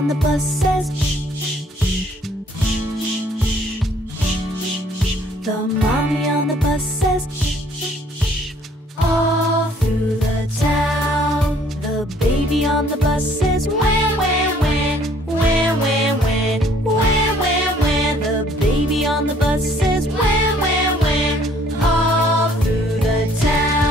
on the bus says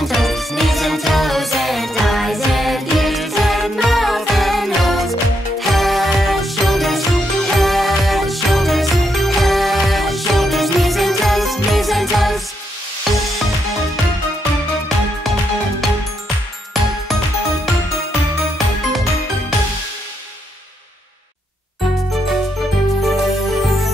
and toes, knees and toes.